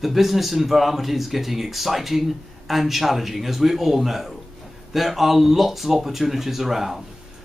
The business environment is getting exciting and challenging, as we all know. There are lots of opportunities around,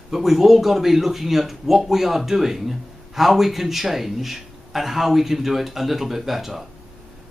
but we've all got to be looking at what we are doing, how we can change, and how we can do it a little bit better.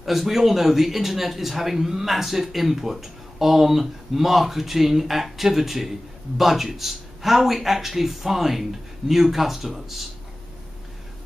As we all know, the internet is having massive input on marketing activity, budgets, how we actually find new customers.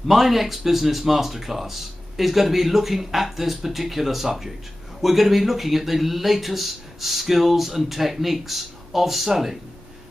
My next business masterclass is going to be looking at this particular subject. We're going to be looking at the latest skills and techniques of selling.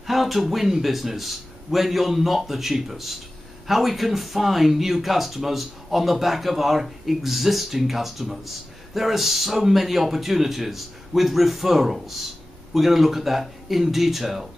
How to win business when you're not the cheapest. How we can find new customers on the back of our existing customers. There are so many opportunities with referrals. We're going to look at that in detail.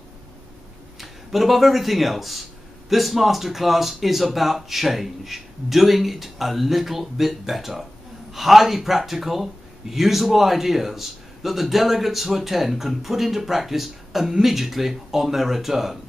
But above everything else, this masterclass is about change, doing it a little bit better. Highly practical, usable ideas that the delegates who attend can put into practice immediately on their return.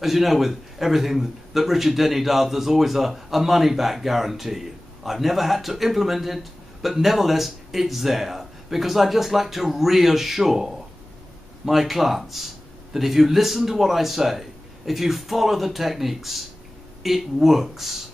As you know, with everything that Richard Denny does, there's always a, a money back guarantee. I've never had to implement it, but nevertheless, it's there because I just like to reassure my clients that if you listen to what I say, if you follow the techniques, it works.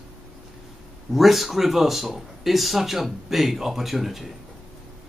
Risk reversal is such a big opportunity.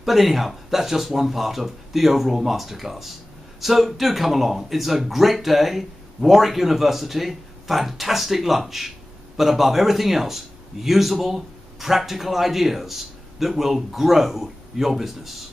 But anyhow, that's just one part of the overall masterclass. So do come along. It's a great day, Warwick University, fantastic lunch, but above everything else, usable, practical ideas that will grow your business.